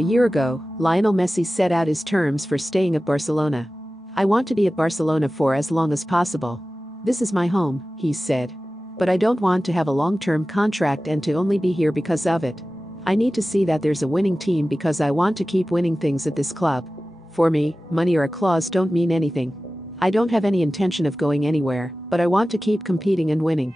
A year ago, Lionel Messi set out his terms for staying at Barcelona. I want to be at Barcelona for as long as possible. This is my home, he said. But I don't want to have a long term contract and to only be here because of it. I need to see that there's a winning team because I want to keep winning things at this club. For me, money or a clause don't mean anything. I don't have any intention of going anywhere, but I want to keep competing and winning.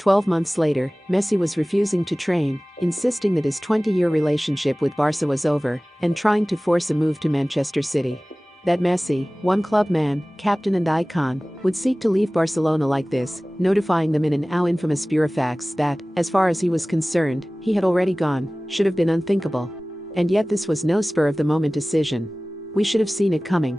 12 months later, Messi was refusing to train, insisting that his 20 year relationship with Barca was over, and trying to force a move to Manchester City. That Messi, one club man, captain, and icon, would seek to leave Barcelona like this, notifying them in an now infamous burofax that, as far as he was concerned, he had already gone, should have been unthinkable. And yet, this was no spur of the moment decision. We should have seen it coming.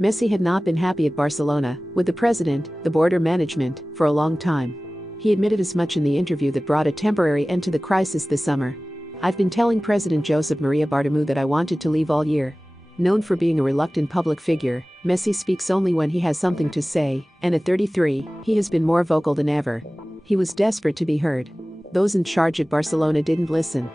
Messi had not been happy at Barcelona, with the president, the board or management, for a long time. He admitted as much in the interview that brought a temporary end to the crisis this summer. I've been telling President Josep Maria Bartomeu that I wanted to leave all year. Known for being a reluctant public figure, Messi speaks only when he has something to say, and at 33, he has been more vocal than ever. He was desperate to be heard. Those in charge at Barcelona didn't listen.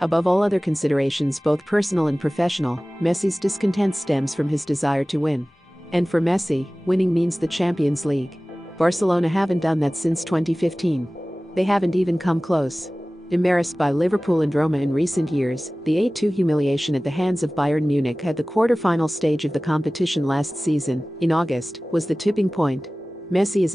Above all other considerations, both personal and professional, Messi's discontent stems from his desire to win. And for Messi, winning means the Champions League. Barcelona haven't done that since 2015. They haven't even come close. Embarrassed by Liverpool and Roma in recent years, the 8-2 humiliation at the hands of Bayern Munich at the quarter-final stage of the competition last season, in August, was the tipping point. Messi is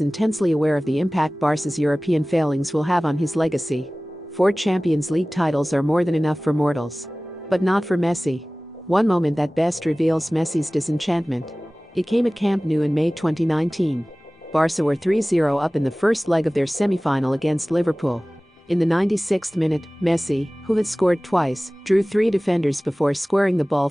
intensely aware of the impact Barca's European failings will have on his legacy. Four Champions League titles are more than enough for mortals. But not for Messi. One moment that best reveals Messi's disenchantment. It came at Camp Nou in May 2019. Barca were 3-0 up in the first leg of their semi-final against Liverpool. In the 96th minute, Messi, who had scored twice, drew three defenders before squaring the ball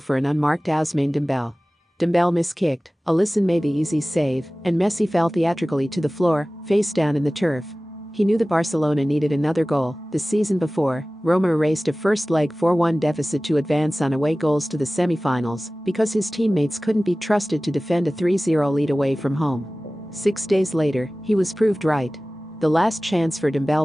for an unmarked Ousmane Dembele. Dembele miskicked, Alisson made the easy save, and Messi fell theatrically to the floor, face down in the turf. He knew that Barcelona needed another goal. The season before, Roma erased a first leg 4 1 deficit to advance on away goals to the semi finals because his teammates couldn't be trusted to defend a 3 0 lead away from home. Six days later, he was proved right. The last chance for Dembele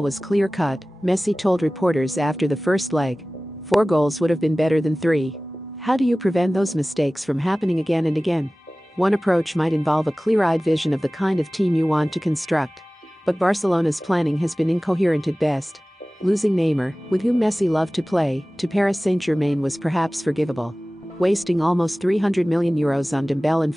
was clear cut, Messi told reporters after the first leg. Four goals would have been better than three. How do you prevent those mistakes from happening again and again? One approach might involve a clear eyed vision of the kind of team you want to construct. But Barcelona's planning has been incoherent at best. Losing Neymar, with whom Messi loved to play, to Paris Saint Germain was perhaps forgivable wasting almost 300 million euros on Dembele and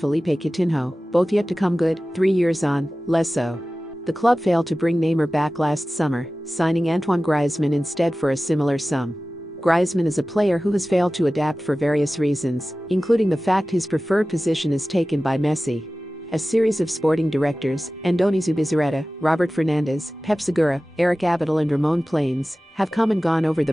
Felipe Coutinho, both yet to come good, three years on, less so. The club failed to bring Neymar back last summer, signing Antoine Griezmann instead for a similar sum. Griezmann is a player who has failed to adapt for various reasons, including the fact his preferred position is taken by Messi. A series of sporting directors, Andoni Zubizarreta, Robert Fernandez, Pep Segura, Eric Abidal and Ramon Planes, have come and gone over the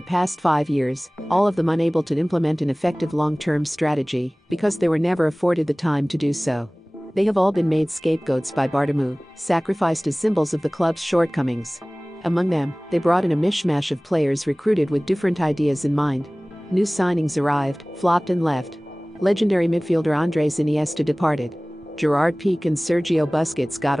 past five years, all of them unable to implement an effective long-term strategy because they were never afforded the time to do so. They have all been made scapegoats by Bartomeu, sacrificed as symbols of the club's shortcomings. Among them, they brought in a mishmash of players recruited with different ideas in mind. New signings arrived, flopped and left. Legendary midfielder Andres Iniesta departed. Gerard Piqué and Sergio Busquets got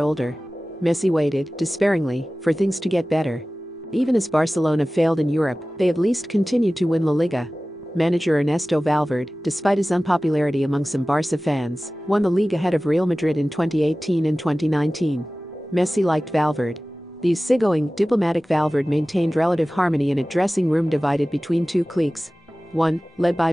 older. Messi waited, despairingly, for things to get better. Even as Barcelona failed in Europe, they at least continued to win La Liga. Manager Ernesto Valverde, despite his unpopularity among some Barca fans, won the league ahead of Real Madrid in 2018 and 2019. Messi liked Valverde. The easygoing, diplomatic Valverde maintained relative harmony in a dressing room divided between two cliques. One, led by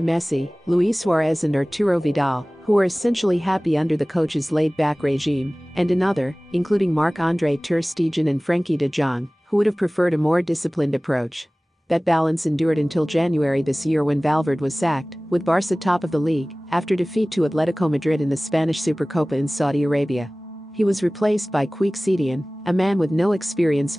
Messi, Luis Suarez and Arturo Vidal, who were essentially happy under the coach's laid-back regime, and another, including Marc-Andre Ter Stegen and Frenkie de Jong, who would have preferred a more disciplined approach. That balance endured until January this year when Valverde was sacked, with Barca top of the league, after defeat to Atletico Madrid in the Spanish Supercopa in Saudi Arabia. He was replaced by Quique Setién, a man with no experience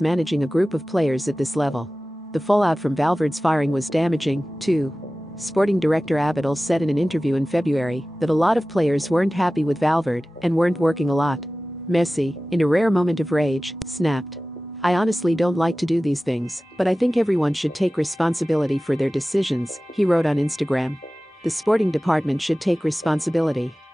managing a group of players at this level. The fallout from Valverde's firing was damaging, too. Sporting director Abidal said in an interview in February that a lot of players weren't happy with Valverde and weren't working a lot. Messi, in a rare moment of rage, snapped. I honestly don't like to do these things, but I think everyone should take responsibility for their decisions, he wrote on Instagram. The sporting department should take responsibility.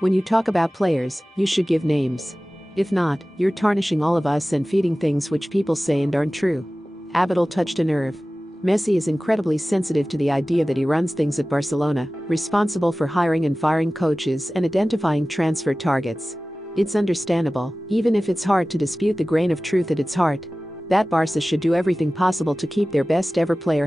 When you talk about players, you should give names. If not, you're tarnishing all of us and feeding things which people say and aren't true. Abidal touched a nerve. Messi is incredibly sensitive to the idea that he runs things at Barcelona, responsible for hiring and firing coaches and identifying transfer targets. It's understandable, even if it's hard to dispute the grain of truth at its heart. That Barca should do everything possible to keep their best ever player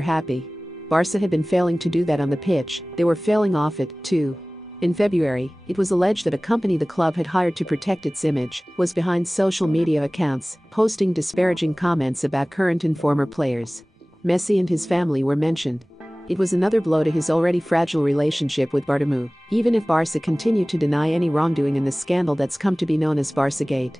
happy. Barca had been failing to do that on the pitch, they were failing off it, too. In February, it was alleged that a company the club had hired to protect its image was behind social media accounts, posting disparaging comments about current and former players. Messi and his family were mentioned. It was another blow to his already fragile relationship with Bartomeu, even if Barca continued to deny any wrongdoing in the scandal that's come to be known as Barcagate.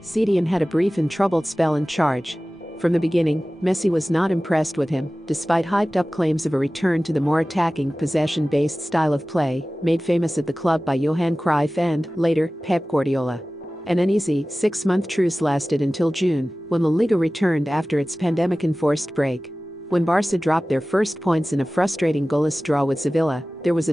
Setién had a brief and troubled spell in charge. From the beginning, Messi was not impressed with him, despite hyped up claims of a return to the more attacking, possession based style of play, made famous at the club by Johan Cruyff and, later, Pep Guardiola. An uneasy six month truce lasted until June, when La Liga returned after its pandemic enforced break. When Barca dropped their first points in a frustrating goalless draw with Sevilla, there was a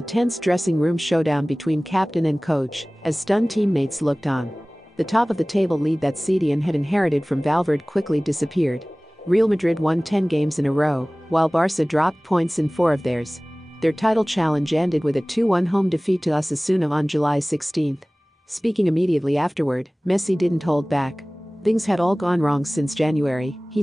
tense dressing room showdown between captain and coach, as stunned teammates looked on. The top of the table lead that Setién had inherited from Valverde quickly disappeared. Real Madrid won 10 games in a row, while Barca dropped points in four of theirs. Their title challenge ended with a 2-1 home defeat to Osasuna on July 16. Speaking immediately afterward, Messi didn't hold back. Things had all gone wrong since January, he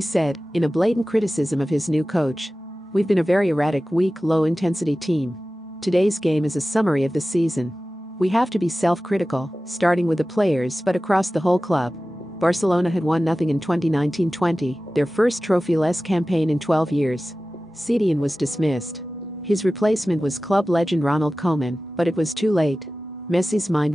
said, in a blatant criticism of his new coach. We've been a very erratic, weak, low intensity team. Today's game is a summary of the season. We have to be self critical, starting with the players but across the whole club. Barcelona had won nothing in 2019 20, their first trophy less campaign in 12 years. Setién was dismissed. His replacement was club legend Ronald Koeman, but it was too late. Messi's mind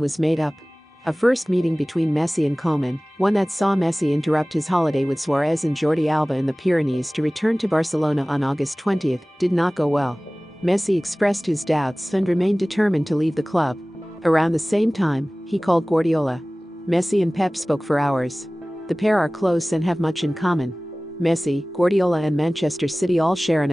was made up. A first meeting between Messi and Koeman, one that saw Messi interrupt his holiday with Suarez and Jordi Alba in the Pyrenees to return to Barcelona on August 20, did not go well. Messi expressed his doubts and remained determined to leave the club. Around the same time, he called Guardiola. Messi and Pep spoke for hours. The pair are close and have much in common. Messi, Guardiola, and Manchester City all share an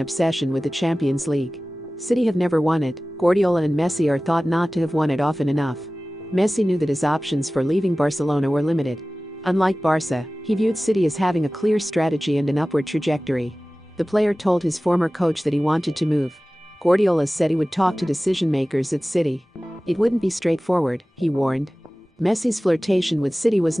obsession with the Champions League. City have never won it, Guardiola and Messi are thought not to have won it often enough. Messi knew that his options for leaving Barcelona were limited. Unlike Barca, he viewed City as having a clear strategy and an upward trajectory. The player told his former coach that he wanted to move. Guardiola said he would talk to decision makers at City. It wouldn't be straightforward, he warned. Messi's flirtation with City was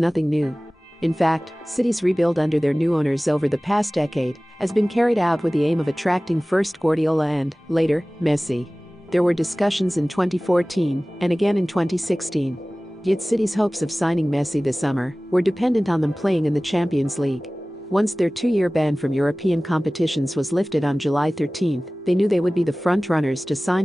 nothing new. In fact, City's rebuild under their new owners over the past decade has been carried out with the aim of attracting first Guardiola and, later, Messi. There were discussions in 2014 and again in 2016. Yet City's hopes of signing Messi this summer were dependent on them playing in the Champions League. Once their two year ban from European competitions was lifted on July 13, they knew they would be the frontrunners to sign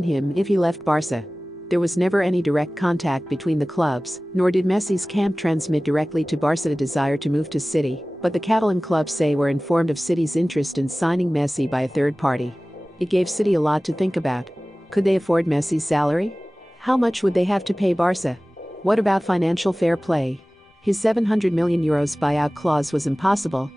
him if he left Barca. There was never any direct contact between the clubs, nor did Messi's camp transmit directly to Barca a desire to move to City, but the Catalan clubs say were informed of City's interest in signing Messi by a third party. It gave City a lot to think about. Could they afford Messi's salary? How much would they have to pay Barca? What about financial fair play? His 700 million euros buyout clause was impossible,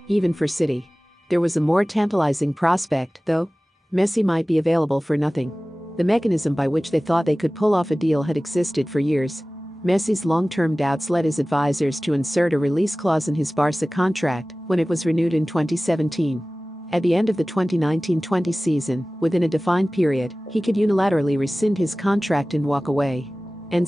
even for City. There was a more tantalizing prospect, though. Messi might be available for nothing. The mechanism by which they thought they could pull off a deal had existed for years. Messi's long term doubts led his advisors to insert a release clause in his Barca contract when it was renewed in 2017. At the end of the 2019 20 season, within a defined period, he could unilaterally rescind his contract and walk away. And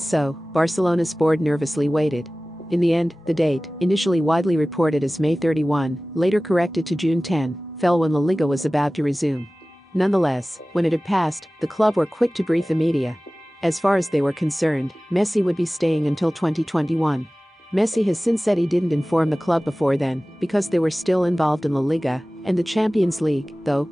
so, Barcelona's board nervously waited. In the end, the date, initially widely reported as May 31, later corrected to June 10, fell when La Liga was about to resume. Nonetheless, when it had passed, the club were quick to brief the media. As far as they were concerned, Messi would be staying until 2021. Messi has since said he didn't inform the club before then, because they were still involved in La Liga and the Champions League, though,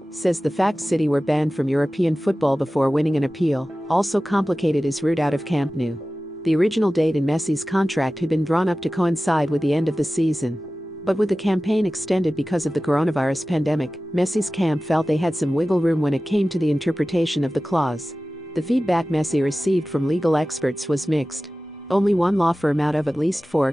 says the fact City were banned from European football before winning an appeal, also complicated his route out of Camp Nou. The original date in Messi's contract had been drawn up to coincide with the end of the season. But with the campaign extended because of the coronavirus pandemic, Messi's camp felt they had some wiggle room when it came to the interpretation of the clause. The feedback Messi received from legal experts was mixed. Only one law firm out of at least four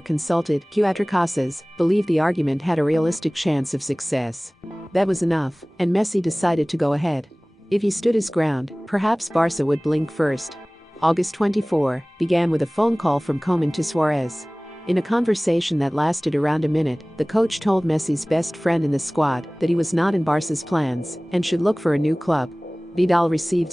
consulted, Cuatrecasas, believed the argument had a realistic chance of success. That was enough, and Messi decided to go ahead. If he stood his ground, perhaps Barca would blink first. August 24 began with a phone call from Koeman to Suarez. In a conversation that lasted around a minute, the coach told Messi's best friend in the squad that he was not in Barca's plans and should look for a new club. Vidal received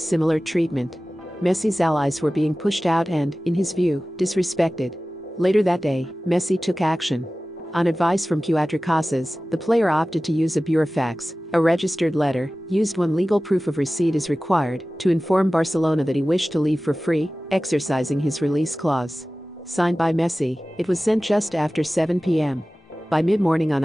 similar treatment. Messi's allies were being pushed out and, in his view, disrespected. Later that day, Messi took action. On advice from Cuatrecasas, the player opted to use a burofax, a registered letter, used when legal proof of receipt is required, to inform Barcelona that he wished to leave for free, exercising his release clause. Signed by Messi, it was sent just after 7 p.m. By mid morning on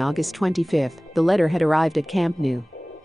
August 25, the letter had arrived at Camp Nou.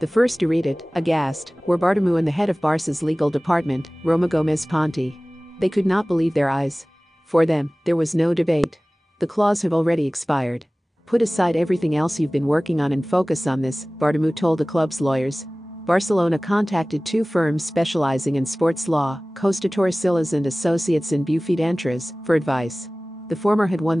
The first to read it, aghast, were Bartomeu and the head of Barca's legal department, Roma Gomez Ponti. They could not believe their eyes. For them, there was no debate. The clause have already expired. Put aside everything else you've been working on and focus on this, Bartomeu told the club's lawyers. Barcelona contacted two firms specializing in sports law, Costa Torrecillas and Associates in Bofill Entres, for advice. The former had won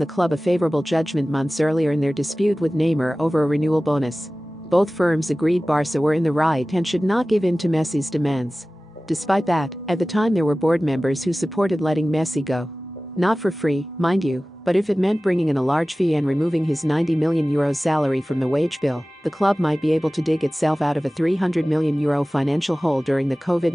the club a favorable judgment months earlier in their dispute with Neymar over a renewal bonus. Both firms agreed Barca were in the right and should not give in to Messi's demands. Despite that, at the time there were board members who supported letting Messi go. Not for free, mind you, but if it meant bringing in a large fee and removing his 90 million euro salary from the wage bill, the club might be able to dig itself out of a 300 million euro financial hole during the COVID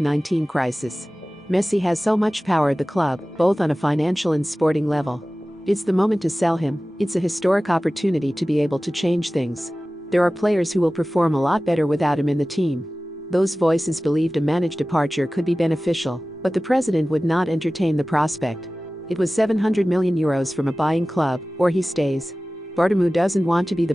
19 crisis. Messi has so much power at the club, both on a financial and sporting level. It's the moment to sell him, it's a historic opportunity to be able to change things. There are players who will perform a lot better without him in the team. Those voices believed a managed departure could be beneficial, but the president would not entertain the prospect. It was 700 million euros from a buying club, or he stays. Bartomeu doesn't want to be the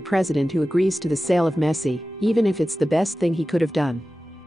president who agrees to the sale of Messi, even if it's the best thing he could have done.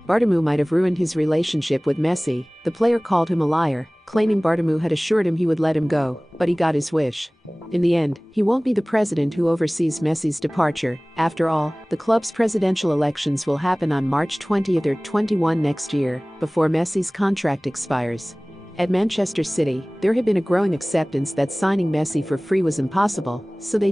Bartomeu might have ruined his relationship with Messi, the player called him a liar, claiming Bartomeu had assured him he would let him go, but he got his wish. In the end, he won't be the president who oversees Messi's departure. After all, the club's presidential elections will happen on March 20 or 21 next year, before Messi's contract expires. At Manchester City, there had been a growing acceptance that signing Messi for free was impossible, so they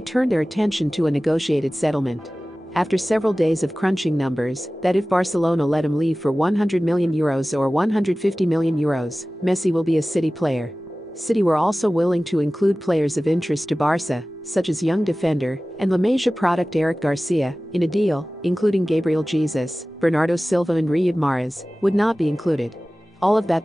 turned their attention to a negotiated settlement. After several days of crunching numbers, that if Barcelona let him leave for 100 million euros or 150 million euros, Messi will be a City player. City were also willing to include players of interest to Barca, such as young defender and La Masia product Eric Garcia, in a deal, including Gabriel Jesus, Bernardo Silva and Riyad Mahrez, would not be included. All of that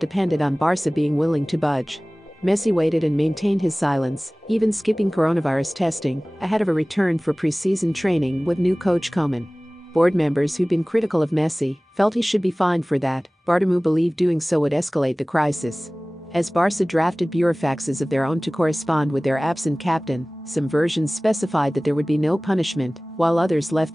depended on Barca being willing to budge. Messi waited and maintained his silence, even skipping coronavirus testing, ahead of a return for preseason training with new coach Koeman. Board members who'd been critical of Messi felt he should be fined for that. Bartomeu believed doing so would escalate the crisis. As Barca drafted burofaxes of their own to correspond with their absent captain, some versions specified that there would be no punishment, while others left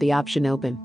the option open.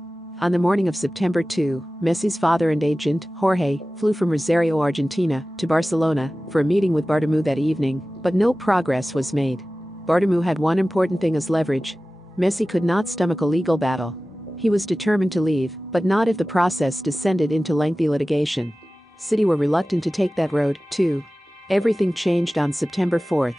On the morning of September 2, Messi's father and agent, Jorge, flew from Rosario, Argentina, to Barcelona for a meeting with Bartomeu that evening, but no progress was made. Bartomeu had one important thing as leverage. Messi could not stomach a legal battle. He was determined to leave, but not if the process descended into lengthy litigation. City were reluctant to take that road, too. Everything changed on September 4.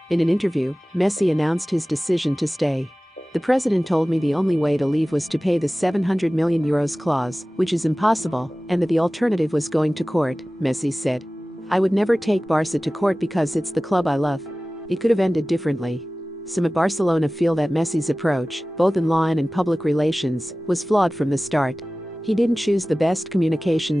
In an interview, Messi announced his decision to stay. The president told me the only way to leave was to pay the 700 million euros clause, which is impossible, and that the alternative was going to court, Messi said. I would never take Barca to court because it's the club I love. It could have ended differently. Some at Barcelona feel that Messi's approach, both in law and public relations, was flawed from the start. He didn't choose the best communication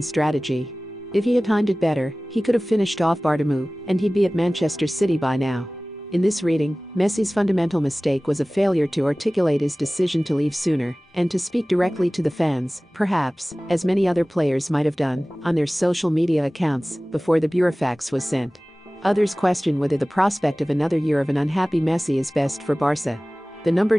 strategy. If he had timed it better, he could have finished off Bartomeu, and he'd be at Manchester City by now. In this reading, Messi's fundamental mistake was a failure to articulate his decision to leave sooner and to speak directly to the fans, perhaps, as many other players might have done, on their social media accounts before the burofax was sent. Others question whether the prospect of another year of an unhappy Messi is best for Barca. The number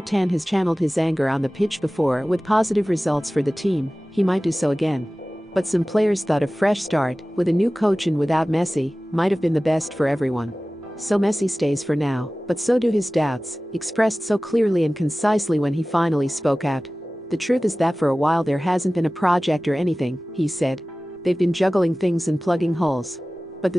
10 has channeled his anger on the pitch before with positive results for the team, he might do so again. But some players thought a fresh start, with a new coach and without Messi, might have been the best for everyone. So Messi stays for now, but so do his doubts, expressed so clearly and concisely when he finally spoke out. The truth is that for a while there hasn't been a project or anything, he said. They've been juggling things and plugging holes. But the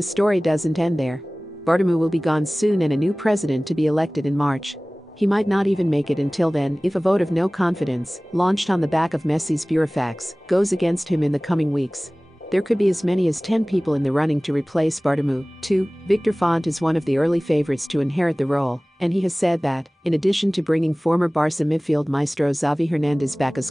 story doesn't end there. Bartomeu will be gone soon and a new president to be elected in March. He might not even make it until then if a vote of no confidence, launched on the back of Messi's burofax, goes against him in the coming weeks. There could be as many as 10 people in the running to replace Bartomeu. 2. Victor Font is one of the early favorites to inherit the role, And he has said that, in addition to bringing former Barca midfield maestro Xavi Hernandez back as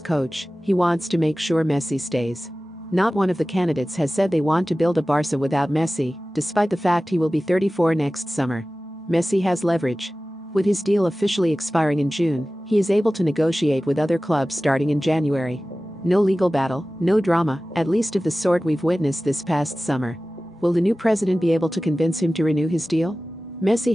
coach, he wants to make sure Messi stays. Not one of the candidates has said they want to build a Barca without Messi, despite the fact he will be 34 next summer. Messi has leverage. With his deal officially expiring in June, he is able to negotiate with other clubs starting in January. No legal battle, no drama, at least of the sort we've witnessed this past summer. Will the new president be able to convince him to renew his deal? Messi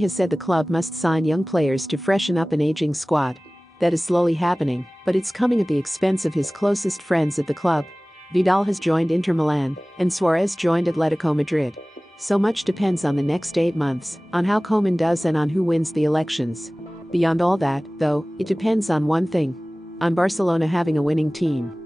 has said the club must sign young players to freshen up an aging squad. That is slowly happening, but it's coming at the expense of his closest friends at the club. Vidal has joined Inter Milan, and Suarez joined Atletico Madrid. So much depends on the next eight months, on how Koeman does and on who wins the elections. Beyond all that, though, it depends on one thing on Barcelona having a winning team.